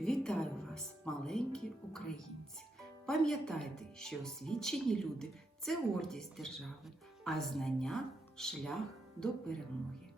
Вітаю вас, маленькі українці! Пам'ятайте, що освічені люди це гордість держави, а знання шлях до перемоги.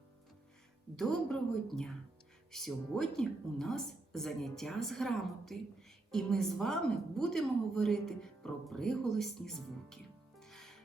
Доброго дня! Сьогодні у нас заняття з грамоти, і ми з вами будемо говорити про приголосні звуки.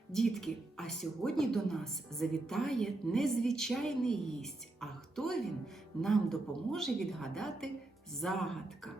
Дітки, а сьогодні до нас завітає незвичайний гість. А хто він нам допоможе відгадати загадка.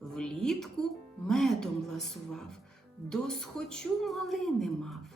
Влітку медом ласував, досхочу малини мав,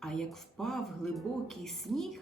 а як впав глибокий сніг,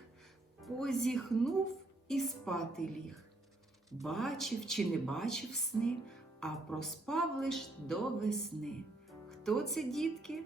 позіхнув і спати ліг. Бачив чи не бачив сни, а проспав лиш до весни. Хто це, дітки?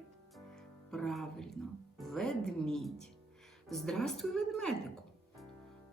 Правильно, ведмідь. Здрастуй, ведмедику.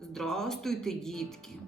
Здрастуйте, дітки.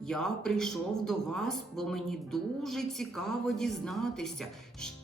Я прийшов до вас, бо мені дуже цікаво дізнатися,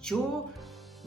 що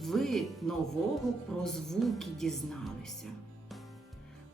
ви нового про звуки дізналися.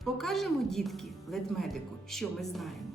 Покажемо, дітки, ведмедику, що ми знаємо.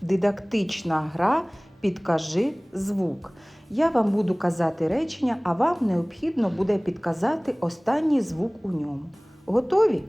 Дидактична гра Підкажи звук. Я вам буду казати речення, а вам необхідно буде підказати останній звук у ньому. Готові?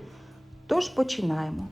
Тож починаємо.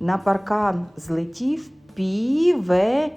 На паркан злетів півень.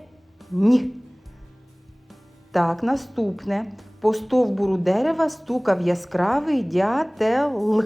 Так, наступне. По стовбуру дерева стукав яскравий дятел.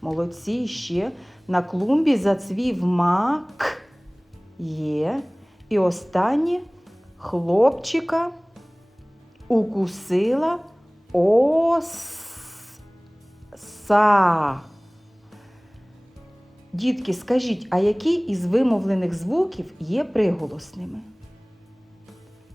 Молодці ще. На клумбі зацвів мак. Є. І останнє хлопчика укусила оса. Дітки, скажіть, а які із вимовлених звуків є приголосними?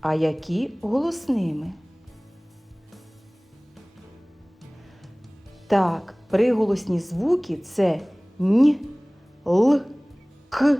А які голосними? Так, приголосні звуки це н, л, к,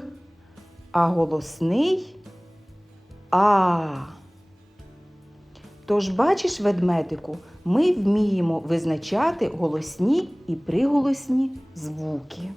а голосний а. Тож, бачиш, ведмедику, ми вміємо визначати голосні і приголосні звуки.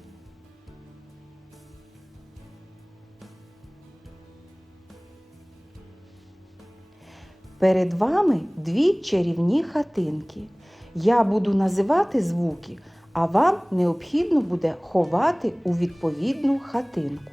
Перед вами дві чарівні хатинки. Я буду називати звуки, а вам необхідно буде ховати у відповідну хатинку.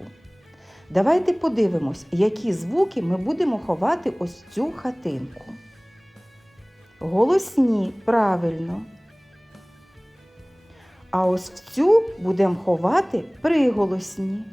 Давайте подивимось, які звуки ми будемо ховати ось цю хатинку. Голосні, правильно. А ось в цю будемо ховати приголосні.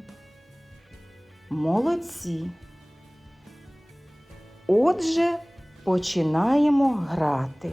Молодці. Отже, починаємо грати.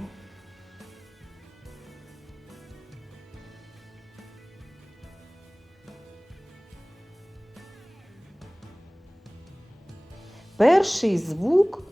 Перший звук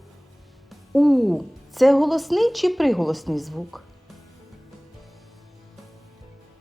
У. Це голосний чи приголосний звук?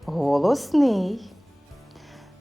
Голосний.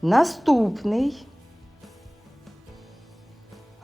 Наступний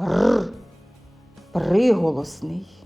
Р. Приголосний.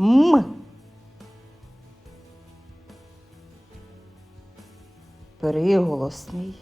М. Приголосний.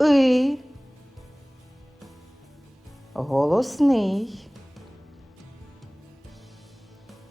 И. Голосний.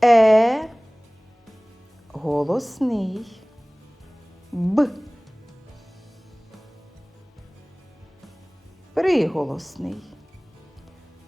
Е. Голосний. Б. Приголосний.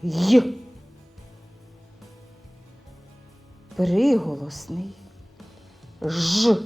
Й. Приголосний. Ж.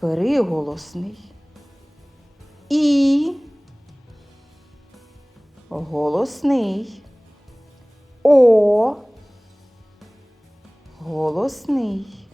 Приголосний. І. Голосний. О. Голосний.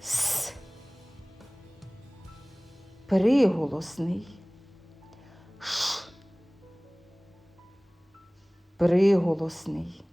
С. Приголосний. Приголосний.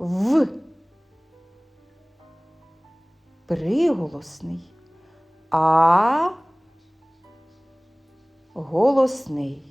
В. Приголосний. А. Голосний.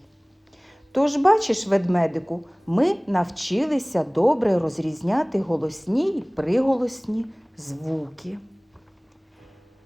Тож, бачиш, ведмедику, ми навчилися добре розрізняти голосні й приголосні звуки.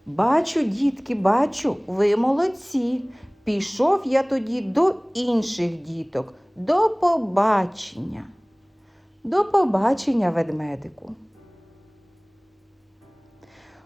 Бачу, дітки, бачу, ви молодці. Пішов я тоді до інших діток. До побачення. До побачення, ведмедику.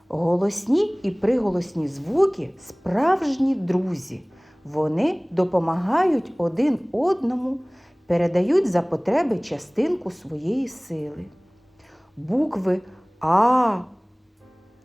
Голосні і приголосні звуки справжні друзі. Вони допомагають один одному, передають за потреби частинку своєї сили. Букви А,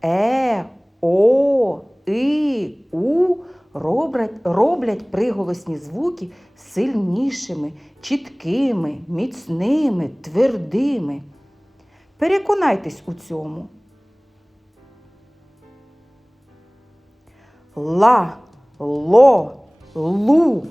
Е, О, И, У роблять, роблять приголосні звуки сильнішими, чіткими, міцними, твердими. Переконайтесь у цьому. Ла, ло, лу,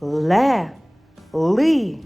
ле, ли,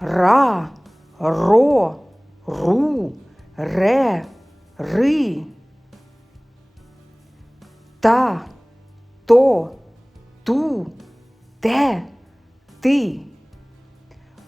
ра, ро, ру, ре, ри, та, то, ту, те, ти.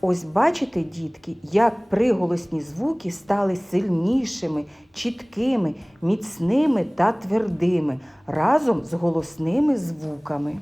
Ось бачите, дітки, як приголосні звуки стали сильнішими, чіткими, міцними та твердими разом з голосними звуками.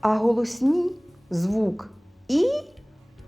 А голосні звук І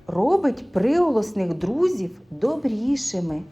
робить приголосних друзів добрішими,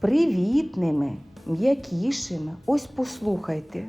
привітними, м'якішими. Ось послухайте.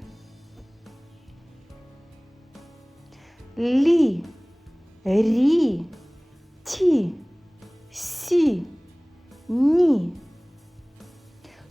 Лі, рі, ті, сі, ні.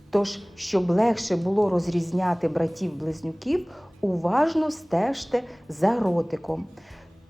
Тож, щоб легше було розрізняти братів-близнюків, уважно стежте за ротиком.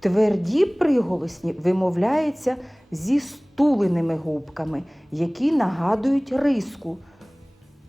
Тверді приголосні вимовляються зі стуленими губками, які нагадують риску.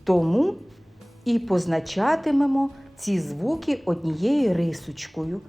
Тому і позначатимемо ці звуки однією рисочкою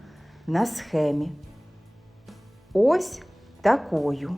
на схемі. Ось такою.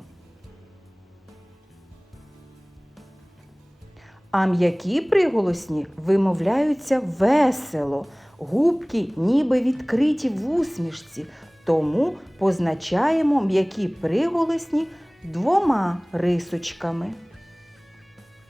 А м'які приголосні вимовляються весело, губки ніби відкриті в усмішці, тому позначаємо м'які приголосні двома рисочками.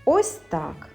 Ось так.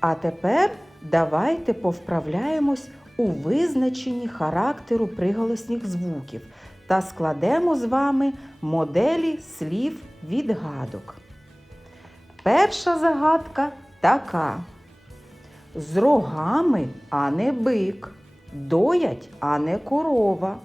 А тепер давайте повправляємось у визначенні характеру приголосних звуків та складемо з вами моделі слів відгадок. Перша загадка така. З рогами, а не бик, доять, а не корова.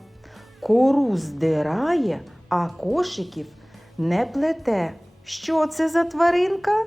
Кору здирає, а кошиків не плете. Що це за тваринка?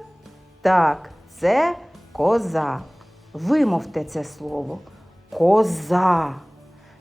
Так, це коза. Вимовте це слово. Коза.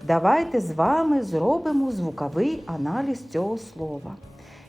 Давайте з вами зробимо звуковий аналіз цього слова.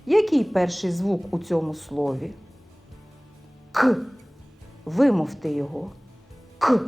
Який перший звук у цьому слові? К. Вимовте його. К.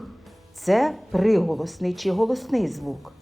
Це приголосний чи голосний звук.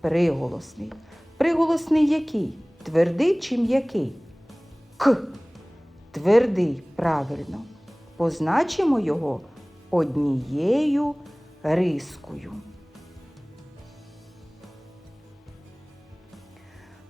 Приголосний. Приголосний який? Твердий чи м'який? К. Твердий, правильно. Позначимо його однією рискою.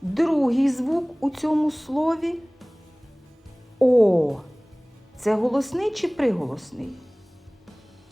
Другий звук у цьому слові О. Це голосний чи приголосний?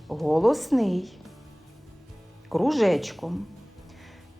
Голосний. Кружечком.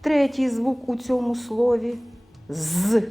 Третій звук у цьому слові з.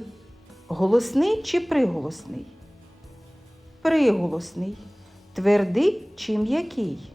Голосний чи приголосний? Приголосний. Твердий чи м'який?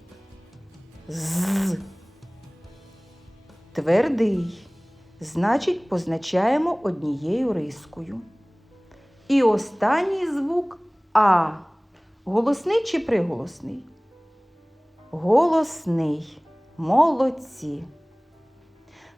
З. Твердий. Значить, позначаємо однією рискою. І останній звук А. Голосний чи приголосний? Голосний. Молодці.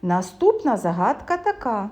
Наступна загадка така.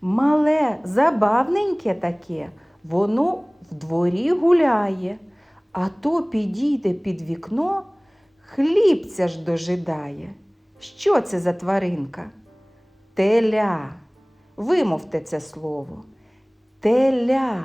Мале, забавненьке таке, воно в дворі гуляє, а то підійде під вікно, хлібця ж дожидає. Що це за тваринка? Теля. Вимовте це слово. Теля.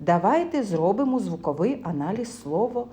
Давайте зробимо звуковий аналіз слова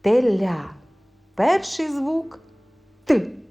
теля. Перший звук Т.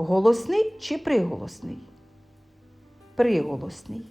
Голосний чи приголосний? Приголосний.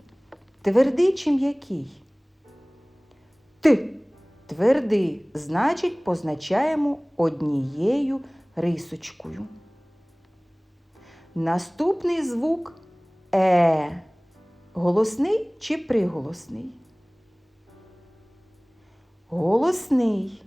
Твердий чи м'який? Т. Твердий. Значить, позначаємо однією рисочкою. Наступний звук Е. Голосний чи приголосний? Голосний.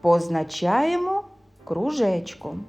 Позначаємо кружечком.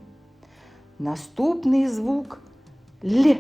Наступний звук Л.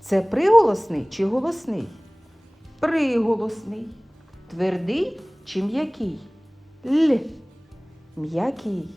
Це приголосний чи голосний? Приголосний. Твердий чи м'який? Л. М'який.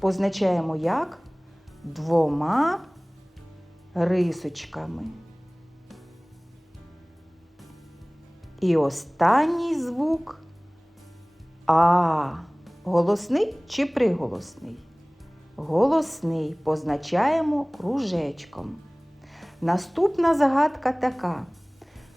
Позначаємо як? Двома рисочками. І останній звук А. Голосний чи приголосний? Голосний позначаємо кружечком. Наступна загадка така: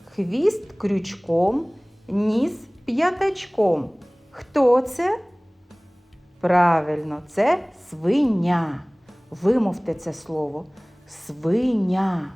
хвіст крючком, ніс п'ятачком. Хто це? Правильно, це свиня. Вимовте це слово. Свиня.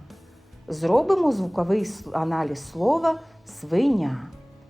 Зробимо звуковий аналіз слова свиня.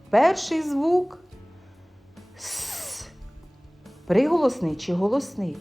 Перший звук С. Приголосний чи голосний?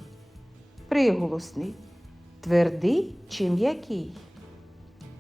Приголосний. Твердий чи м'який?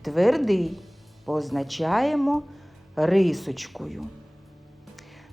Твердий. Позначаємо рисочкою.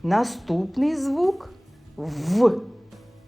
Наступний звук В.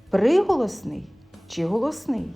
Приголосний чи голосний?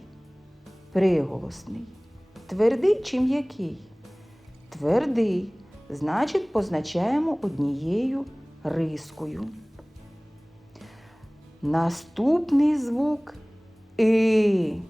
Приголосний. Твердий чи м'який? Твердий. Значить, позначаємо однією рискою. Наступний звук И.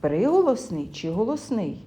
Приголосний чи голосний?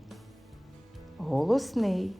Голосний.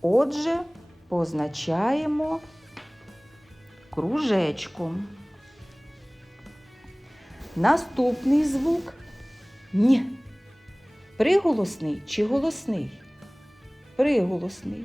Отже, позначаємо кружечком. Наступний звук Н. Приголосний чи голосний? Приголосний.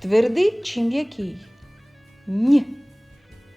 Твердий чи м'який? Н.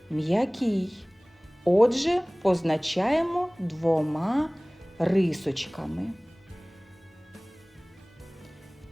М'який. Отже, позначаємо двома рисочками.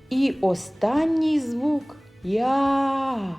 І останній звук Я.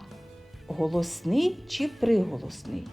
Голосний чи приголосний?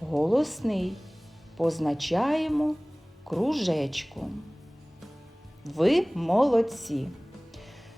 Голосний. Позначаємо кружечком. Ви молодці.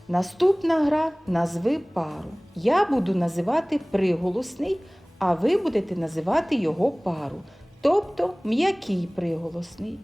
Наступна гра назви пару. Я буду називати приголосний, а ви будете називати його пару, тобто м'який приголосний.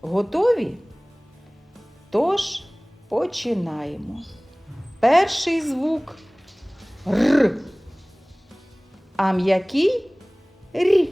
Готові? Тож починаємо. Перший звук Р. А м'який Р.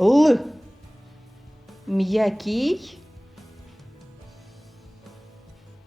Л. М'який.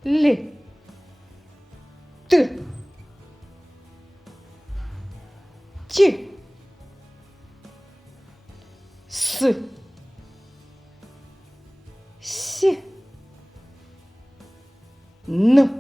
Л. Т. Т. С. С. Н.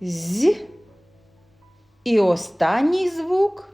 З. І останній звук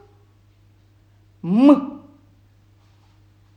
М.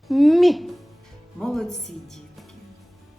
Мі. Молодці, дітки!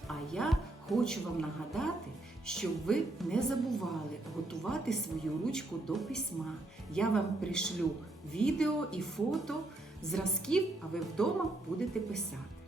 А я хочу вам нагадати, щоб ви не забували готувати свою ручку до письма. Я вам пришлю відео і фото зразків, а ви вдома будете писати.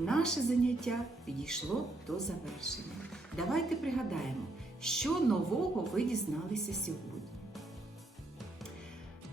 Наше заняття підійшло до завершення. Давайте пригадаємо, що нового ви дізналися сьогодні.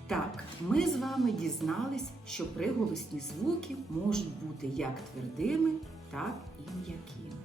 Так, ми з вами дізнались, що приголосні звуки можуть бути як твердими, так і м'якими.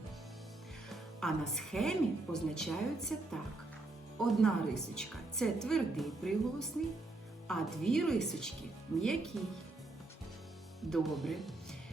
А на схемі позначаються так. Одна рисочка це твердий приголосний, а дві рисочки м'який. Добре.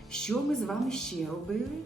Що ми з вами ще робили?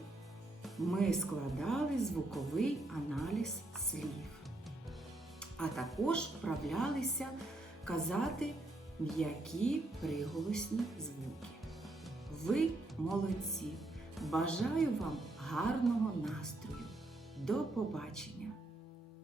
Ми складали звуковий аналіз слів, а також вправлялися казати м'які приголосні звуки. Ви молодці! Бажаю вам гарного настрою! До побачення!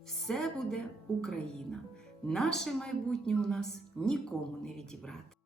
Все буде Україна! Наше майбутнє у нас нікому не відібрати.